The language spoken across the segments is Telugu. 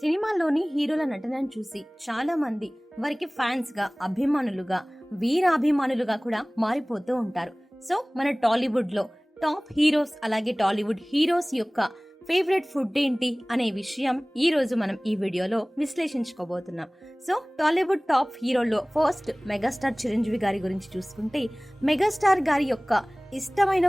సినిమాల్లోని హీరోల నటనను చూసి చాలా మంది వారికి ఫ్యాన్స్గా అభిమానులుగా వీరాభిమానులుగా కూడా మారిపోతూ ఉంటారు. సో మన టాలీవుడ్లో టాప్ హీరోస్ అలాగే టాలీవుడ్ హీరోస్ యొక్క ఫేవరెట్ ఫుడ్ ఏంటి అనే విషయం ఈ రోజు మనం ఈ వీడియోలో విశ్లేషించుకోబోతున్నాం. సో టాలీవుడ్ టాప్ హీరోల్లో ఫస్ట్ మెగాస్టార్ చిరంజీవి గారి గురించి చూసుకుంటే మెగాస్టార్ గారి యొక్క ఇష్టమైన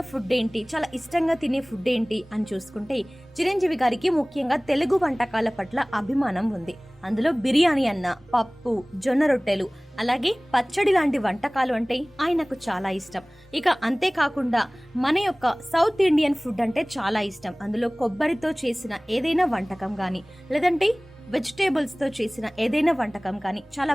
ఫుడ్ ఏంటి చాలా ఇష్టంగా తినే ఫుడ్ ఏంటి అని చూసుకుంటే చిరంజీవి గారికి ముఖ్యంగా తెలుగు వంటకాల పట్ల అభిమానం ఉంది. అందులో బిర్యానీ అన్న పప్పు జొన్న రొట్టెలు అలాగే పచ్చడి లాంటి వంటకాలు అంటే ఆయనకు చాలా ఇష్టం. ఇక అంతేకాకుండా మన యొక్క సౌత్ ఇండియన్ ఫుడ్ అంటే చాలా ఇష్టం. అందులో కొబ్బరితో చేసిన ఏదైనా వంటకం కానీ లేదంటే వెజిటేబుల్స్తో చేసిన ఏదైనా వంటకం కానీ చాలా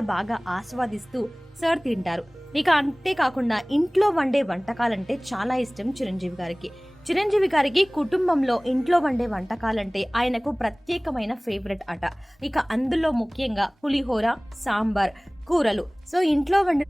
బాగా ఆస్వాదిస్తూ సార్ తింటారు. ఇక అంతేకాకుండా ఇంట్లో వండే వంటకాలంటే చాలా ఇష్టం చిరంజీవి గారికి. చిరంజీవి గారికి కుటుంబంలో ఇంట్లో వండే వంటకాలంటే ఆయనకు ప్రత్యేకమైన ఫేవరెట్ అట. ఇక అందులో ముఖ్యంగా పులిహోర సాంబార్ కూరలు. సో ఇంట్లో వండే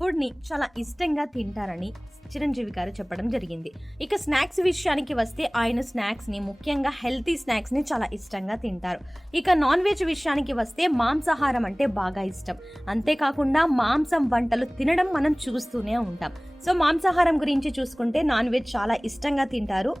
ఫుడ్ని చాలా ఇష్టంగా తింటారని చిరంజీవి గారు చెప్పడం జరిగింది. ఇక స్నాక్స్ విషయానికి వస్తే ఆయన స్నాక్స్ని ముఖ్యంగా హెల్తీ స్నాక్స్ని చాలా ఇష్టంగా తింటారు. ఇక నాన్ వెజ్ విషయానికి వస్తే మాంసాహారం అంటే బాగా ఇష్టం. అంతేకాకుండా మాంసం వంటలు తినడం మనం చూస్తూనే ఉంటాం. సో మాంసాహారం గురించి చూసుకుంటే నాన్ వెజ్ చాలా ఇష్టంగా తింటారు.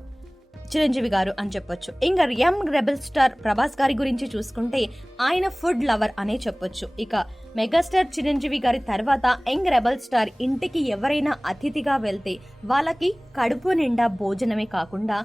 చిరంజీవి గారు అని చెప్పొచ్చు. ఇంకా యంగ్ రెబల్ స్టార్ ప్రభాస్ గారి గురించి చూసుకుంటే ఆయన ఫుడ్ లవర్ అనే చెప్పొచ్చు. ఇక మెగాస్టార్ చిరంజీవి గారి తర్వాత యంగ్ రెబల్ స్టార్ ఇంటికి ఎవరైనా అతిథిగా వెళ్తే వాళ్ళకి కడుపు నిండా భోజనమే కాకుండా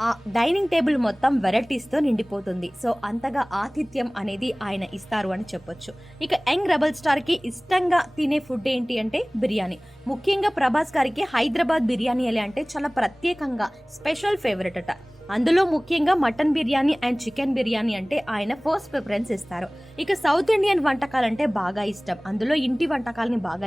ఆ డైనింగ్ టేబుల్ మొత్తం వెరైటీస్తో నిండిపోతుంది. సో అంతగా ఆతిథ్యం అనేది ఆయన ఇస్తారు అని చెప్పొచ్చు. ఇక యంగ్ రెబల్ స్టార్కి ఇష్టంగా తినే ఫుడ్ ఏంటి అంటే బిర్యానీ. ముఖ్యంగా ప్రభాస్ గారికి హైదరాబాద్ బిర్యానీ ఎలా అంటే చాలా ప్రత్యేకంగా స్పెషల్ ఫేవరెట్ అట. అందులో ముఖ్యంగా mutton biryani and chicken biryani అంటే ఆయన ఫస్ట్ ప్రిఫరెన్స్ ఇస్తారు. ఇక సౌత్ ఇండియన్ వంటకాలంటే బాగా ఇష్టం. అందులో ఇంటి వంటకాలని బాగా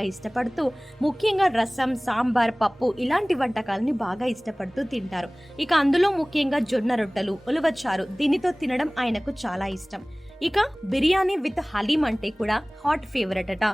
ఇష్టపడుతూ ముఖ్యంగా రసం సాంబార్ పప్పు ఇలాంటి వంటకాలని బాగా ఇష్టపడుతూ తింటారు. ఇక అందులో ముఖ్యంగా జొన్న రొట్టెలు ఉలవచారు దీనితో తినడం ఆయనకు చాలా ఇష్టం. ఇక బిర్యానీ విత్ హలీం అంటే కూడా హాట్ ఫేవరెట్ అట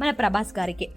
మన ప్రభాస్ గారికి.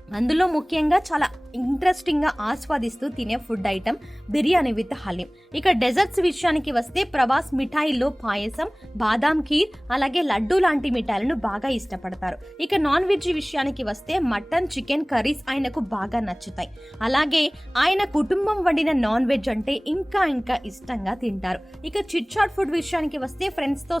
అందులో ముఖ్యంగా చాలా ఇంట్రెస్టింగ్గా ఆస్వాదిస్తూ తినే food item biryani with haleem. ఇక డెజర్ట్స్ విషయానికి వస్తే ప్రభాస్ మిఠాయిల్లో పాయసం బాదాం ఖీర్ అలాగే లడ్డు లాంటి మిఠాయిలను బాగా ఇష్టపడతారు. ఇక నాన్ వెజ్ విషయానికి వస్తే మటన్ చికెన్ కర్రీస్ ఆయనకు బాగా నచ్చుతాయి. అలాగే ఆయన కుటుంబం వండిన నాన్ వెజ్ అంటే ఇంకా ఇంకా ఇష్టంగా తింటారు. ఇక చిట్ చాట్ ఫుడ్ విషయానికి వస్తే ఫ్రెండ్స్తో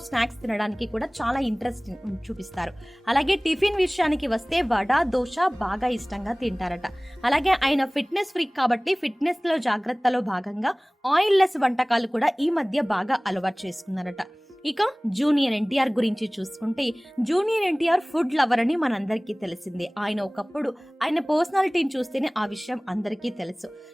స్నాక్స్ తినడానికి కూడా చాలా ఇంట్రెస్ట్ చూపిస్తారు. అలాగే టిఫిన్ విషయానికి వస్తే వడ దోశ బాగా ఇష్టంగా తింటారట. అలాగే ఆయన ఫిట్నెస్ ఫ్రీక్ కాబట్టి ఫిట్నెస్లో జాగ్రత్తలో భాగంగా ఆయిల్ లెస్ వంటకాలు కూడా ఈ మధ్య బాగా అలవాటు చేసుకున్నారట. ఇక జూనియర్ ఎన్టీఆర్ గురించి చూసుకుంటే జూనియర్ ఎన్టీఆర్ ఫుడ్ లవర్ అని మనందరికీ తెలిసిందే. ఆయన ఒకప్పుడు ఆయన పర్సనాలిటీని చూస్తేనే ఆ విషయం అందరికీ తెలుసు.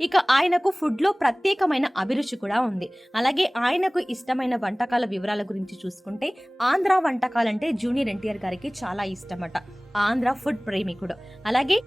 ఇక ఆయనకు ఫుడ్లో ప్రత్యేకమైన అభిరుచి కూడా ఉంది. అలాగే ఆయనకు ఇష్టమైన వంటకాల వివరాల గురించి చూసుకుంటే ఆంధ్ర వంటకాలంటే జూనియర్ ఎన్టీఆర్ గారికి చాలా ఇష్టమట. ఆంధ్ర ఫుడ్ ప్రేమికుడు. అలాగే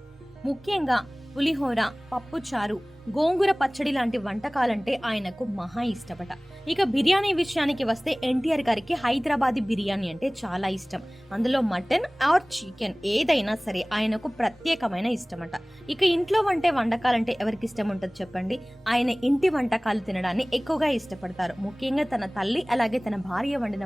ముఖ్యంగా పులిహోర పప్పుచారు గోంగూర పచ్చడి లాంటి వంటకాలంటే ఆయనకు మహా ఇష్టపట. ఇక బిర్యానీ విషయానికి వస్తే ఎన్టీఆర్ గారికి హైదరాబాదీ బిర్యానీ అంటే చాలా ఇష్టం. అందులో మటన్ ఆర్ చికెన్ ఏదైనా సరే ఆయనకు ప్రత్యేకమైన ఇష్టమట. ఇక ఇంట్లో వంటే వంటకాలంటే ఎవరికి ఇష్టం ఉంటుంది చెప్పండి? ఆయన ఇంటి వంటకాలు తినడాన్ని ఎక్కువగా ఇష్టపడతారు. ముఖ్యంగా తన తల్లి అలాగే తన భార్య వండిన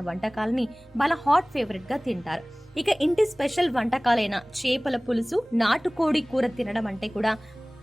వంటకాలని బల హాట్ ఫేవరెట్గా తింటారు. ఇక ఇంటి స్పెషల్ వంటకాలైన చేపల పులుసు నాటుకోడి కూర తినడం అంటే కూడా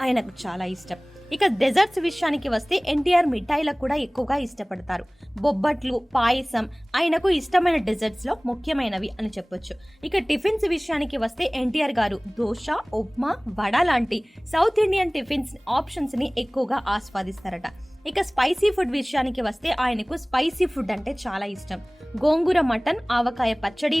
ఆయనకు చాలా ఇష్టం. ఇక డెజర్ట్స్ విషయానికి వస్తే ఎన్టీఆర్ మిఠాయిలకు కూడా ఎక్కువగా ఇష్టపడతారు. బొబ్బట్లు పాయసం ఆయనకు ఇష్టమైన డెజర్ట్స్లో ముఖ్యమైనవి అని చెప్పొచ్చు. ఇక టిఫిన్స్ విషయానికి వస్తే ఎన్టీఆర్ గారు దోశ ఉప్మా వడ లాంటి సౌత్ ఇండియన్ టిఫిన్స్ ఆప్షన్స్ని ఎక్కువగా ఆస్వాదిస్తారట. ఇక స్పైసీ ఫుడ్ విషయానికి వస్తే ఆయనకు స్పైసీ ఫుడ్ అంటే చాలా ఇష్టం. గోంగూర మటన్ ఆవకాయ పచ్చడి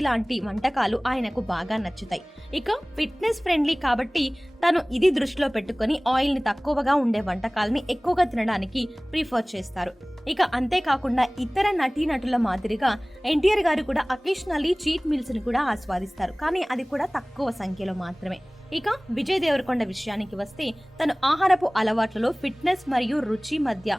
లాంటి వంటకాలు ఆయనకు బాగా నచ్చుతాయి. ఇక ఫిట్నెస్ ఫ్రెండ్లీ కాబట్టి తను ఇది దృష్టిలో పెట్టుకొని ఆయిల్ని తక్కువగా ఉండే వంటకాలని ఎక్కువగా తినడానికి ప్రిఫర్ చేస్తారు. ఇక అంతేకాకుండా ఇతర నటీనటుల మాదిరిగా ఎన్టీఆర్ గారు కూడా అకేషనల్లీ చీట్ మీల్స్ని కూడా ఆస్వాదిస్తారు. కానీ అది కూడా తక్కువ సంఖ్యలో మాత్రమే. ఇక విజయ్ దేవరకొండ విషయానికి వస్తే తను ఆహారపు అలవాట్లలో ఫిట్నెస్ మరియు రుచి మధ్య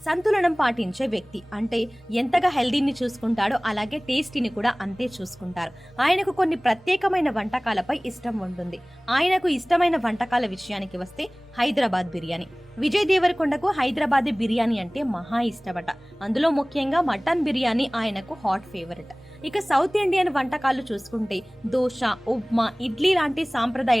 సంతులనం పాటించే వ్యక్తి. అంటే ఎంతగా హెల్దీని చూసుకుంటాడో అలాగే టేస్టీని కూడా అంతే చూసుకుంటారు. ఆయనకు కొన్ని ప్రత్యేకమైన వంటకాలపై ఇష్టం ఉంటుంది. ఆయనకు ఇష్టమైన వంటకాల విషయానికి వస్తే హైదరాబాద్ బిర్యానీ. విజయ్ దేవరకొండకు హైదరాబాదీ బిర్యానీ అంటే మహా ఇష్టమట. అందులో ముఖ్యంగా మటన్ బిర్యానీ ఆయనకు హాట్ ఫేవరెట్ ఇక సౌత్ ఇండియన్ వంటకాలు చూసుకుంటే దోశ ఉప్మా ఇడ్లీ లాంటి సాంప్రదాయ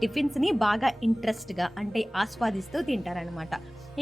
టిఫిన్స్ని బాగా ఇంట్రెస్ట్గా అంటే ఆస్వాదిస్తూ తింటారనమాట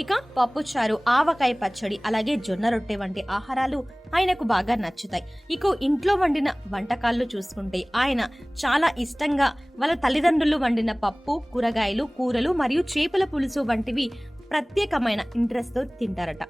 ఇక పప్పుచారు ఆవకాయ పచ్చడి అలాగే జొన్న రొట్టె వంటి ఆహారాలు ఆయనకు బాగా నచ్చుతాయి. ఇక ఇంట్లో వండిన వంటకాల్లో చూసుకుంటే ఆయన చాలా ఇష్టంగా వాళ్ళ తల్లిదండ్రులు వండిన పప్పు కూరగాయలు కూరలు మరియు చేపల పులుసు వంటివి ప్రత్యేకమైన ఇంట్రెస్ట్తో తింటారట.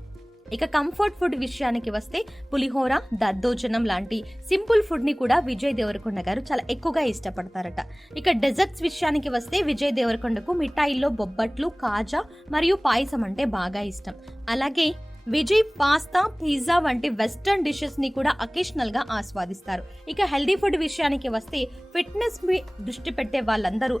ఇక కంఫర్ట్ ఫుడ్ విషయానికి వస్తే పులిహోర దద్దోజనం లాంటి సింపుల్ ఫుడ్ని కూడా విజయ్ దేవరకొండ గారు చాలా ఎక్కువగా ఇష్టపడతారట. ఇక డెజర్ట్స్ విషయానికి వస్తే విజయ్ దేవరకొండకు మిఠాయిల్లో బొబ్బట్లు కాజా మరియు పాయసం అంటే బాగా ఇష్టం. అలాగే విజయ్ పాస్తా పిజ్జా వంటి వెస్టర్న్ డిషెస్ని కూడా అకేషనల్గా ఆస్వాదిస్తారు. ఇక హెల్దీ ఫుడ్ విషయానికి వస్తే ఫిట్నెస్ మీ దృష్టి పెట్టే వాళ్ళందరూ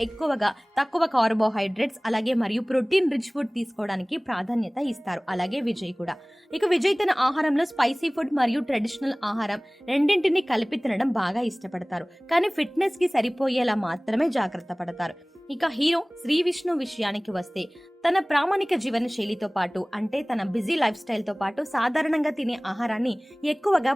ఎక్కువగా తక్కువ కార్బోహైడ్రేట్స్ అలాగే మరియు ప్రోటీన్ రిచ్ ఫుడ్ తీసుకోవడానికి ప్రాధాన్యత ఇస్తారు. అలాగే విజయ్ కూడా. ఇక విజయ్ తన ఆహారంలో స్పైసీ ఫుడ్ మరియు ట్రెడిషనల్ ఆహారం రెండింటిని కలిపి తినడం బాగా ఇష్టపడతారు. కానీ ఫిట్నెస్కి సరిపోయేలా మాత్రమే జాగ్రత్త పడతారు. ఇక హీరో శ్రీ విష్ణు విషయానికి వస్తే తన ప్రామాణిక జీవన శైలితో పాటు అంటే తన బిజీ లైఫ్ స్టైల్తో పాటు సాధారణంగా తినే ఆహారాన్ని ఎక్కువగా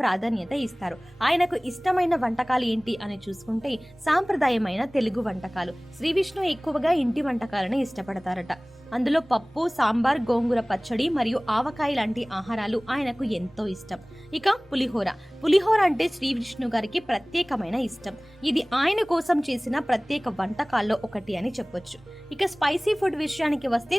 ప్రాధాన్యత ఇస్తారు. ఆయనకు ఇష్టమైన వంటకాలు ఏంటి అని చూసుకుంటే సాంప్రదాయమైన తెలుగు వంటకాలు. శ్రీ విష్ణు ఎక్కువగా ఇంటి వంటకాలను ఇష్టపడతారట. అందులో పప్పు సాంబార్ గోంగూర పచ్చడి మరియు ఆవకాయ లాంటి ఆహారాలు ఆయనకు ఎంతో ఇష్టం. ఇక పులిహోర. పులిహోర అంటే శ్రీ విష్ణు గారికి ప్రత్యేకమైన ఇష్టం. ఇది ఆయన కోసం చేసిన ప్రత్యేక వంటకాల్లో ఒకటి అని చెప్పొచ్చు. ఇక స్పైసీ ఫుడ్ విషయానికి వస్తే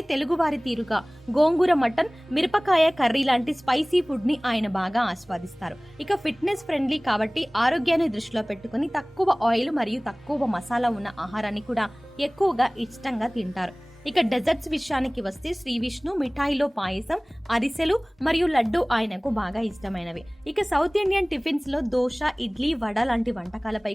తెలుగువారి తీరుగా గోంగూర మటన్ మిరపకాయ కర్రీ లాంటి స్పైసీ ఫుడ్ని ఆయన బాగా ఆస్వాదిస్తారు. ఇక ఫిట్నెస్ ఫ్రెండ్లీ కాబట్టి ఆరోగ్యాన్ని దృష్టిలో పెట్టుకుని తక్కువ ఆయిల్ మరియు తక్కువ మసాలా ఉన్న ఆహారాన్ని కూడా ఎక్కువగా ఇష్టంగా తింటారు. ఇక డెజర్ట్స్ విషయానికి వస్తే శ్రీ విష్ణు మిఠాయిలో పాయసం అరిసెలు మరియు లడ్డు ఆయనకు బాగా ఇష్టమైనవి. ఇక సౌత్ ఇండియన్ టిఫిన్స్లో దోశ ఇడ్లీ వడ లాంటి వంటకాలపై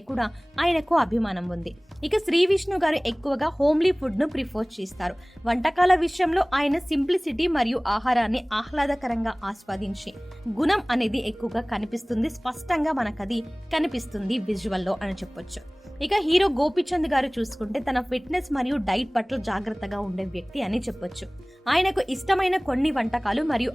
కూడా ఆయనకు అభిమానం ఉంది. ఇక శ్రీ విష్ణు గారు ఎక్కువగా హోమ్లీ ఫుడ్ను ప్రిఫర్ చేస్తారు. వంటకాల విషయంలో ఆయన సింప్లిసిటీ మరియు ఆహారాన్ని ఆహ్లాదకరంగా ఆస్వాదించి గుణం అనేది ఎక్కువగా కనిపిస్తుంది. స్పష్టంగా మనకది కనిపిస్తుంది విజువల్లో అని చెప్పొచ్చు. ఇక హీరో గోపిచంద్ గారు చూసుకుంటే తన ఫిట్నెస్ మరియు డైట్ పట్ల జాగ్రత్తగా ఉండే వ్యక్తి అని చెప్పొచ్చు. ఆయనకు ఇష్టమైన కొన్ని వంటకాలు మరియు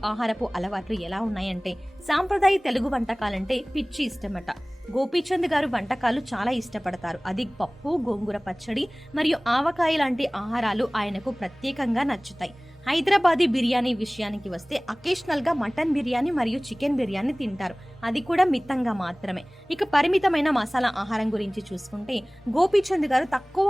ఆహారపు అలవాట్లు ఎలా ఉన్నాయంటే సాంప్రదాయ తెలుగు వంటకాలంటే పిచ్చి ఇష్టమట. గోపీచంద్ గారు వంటకాలు చాలా ఇష్టపడతారు. అది పప్పు గోంగూర పచ్చడి మరియు ఆవకాయ లాంటి ఆహారాలు ఆయనకు ప్రత్యేకంగా నచ్చుతాయి. హైదరాబాదీ బిర్యానీ విషయానికి వస్తే అకేషనల్గా మటన్ బిర్యానీ మరియు చికెన్ బిర్యానీ తింటారు. అది కూడా మితంగా మాత్రమే. ఇక పరిమితమైన మసాలా ఆహారం గురించి చూసుకుంటే గోపీచంద్ గారు తక్కువ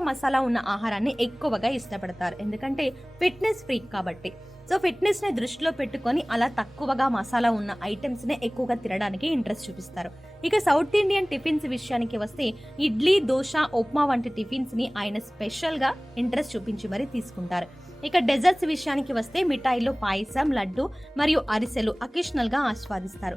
మసాలా ఉన్న ఆహారాన్ని ఎక్కువగా ఇష్టపడతారు. ఎందుకంటే ఫిట్నెస్ ఫ్రీక్ కాబట్టి. సో ఫిట్నెస్ని దృష్టిలో పెట్టుకొని అలా తక్కువగా మసాలా ఉన్న ఐటమ్స్నే ఎక్కువగా తినడానికి ఇంట్రెస్ట్ చూపిస్తారు. ఇక సౌత్ ఇండియన్ టిఫిన్స్ విషయానికి వస్తే ఇడ్లీ దోశ ఉప్మా వంటి టిఫిన్స్ని ఆయన స్పెషల్గా ఇంట్రెస్ట్ చూపించి మరీ తీసుకుంటారు. ఇక డెజర్ట్స్ విషయానికి వస్తే మిఠాయిలో పాయసం లడ్డు మరియు అరిసెలు అకేషనల్గా ఆస్వాదిస్తారు.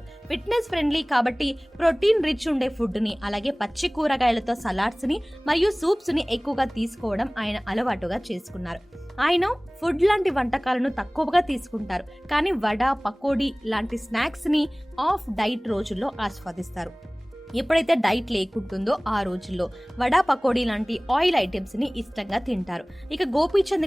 ఫిట్నెస్ ఫ్రెండ్లీ కాబట్టి ప్రోటీన్ రిచ్ ఉండే ఫుడ్ని అలాగే పచ్చి కూరగాయలతో సలాడ్స్ని మరియు సూప్స్ని ఎక్కువగా తీసుకోవడం ఆయన అలవాటుగా చేసుకున్నారు. ఆయన ఫుడ్ లాంటి వంటకాలను తక్కువగా తీసుకుంటారు. కానీ వడ పకోడీ లాంటి స్నాక్స్ని ఆఫ్ డైట్ రోజుల్లో ఆస్వాదిస్తారు. ఎప్పుడైతే డైట్ లేకుంటుందో ఆ రోజుల్లో వడా పకోడీ లాంటి ఆయిల్ ఐటమ్స్ని ఇష్టంగా తింటారు. ఇక గోపీచంద్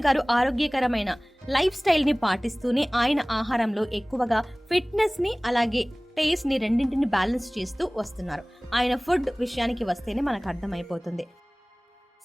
గారు ఆరోగ్యకరమైన లైఫ్ స్టైల్ని పాటిస్తూనే ఆయన ఆహారంలో ఎక్కువగా ఫిట్నెస్ని అలాగే టేస్ట్ని రెండింటిని బ్యాలెన్స్ చేస్తూ వస్తున్నారు. ఆయన ఫుడ్ విషయానికి వస్తేనే మనకు అర్థమైపోతుంది.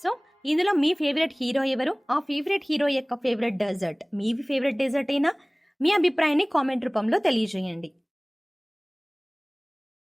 సో ఇందులో మీ ఫేవరెట్ హీరో ఎవరు? ఆ ఫేవరెట్ హీరో యొక్క ఫేవరెట్ డెజర్ట్ మీ ఫేవరెట్ డెజర్ట్ అయినా మీ అభిప్రాయాన్ని కామెంట్ రూపంలో తెలియజేయండి.